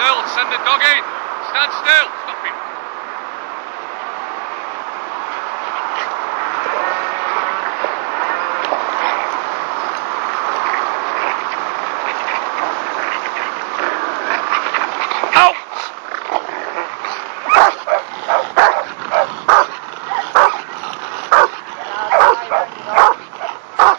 still. Send the dog in. Stand still. Stop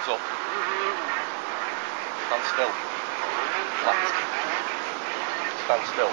Hands up. Stand still. Flat. Stand still.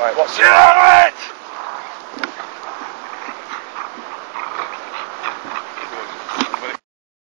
Right, what's it?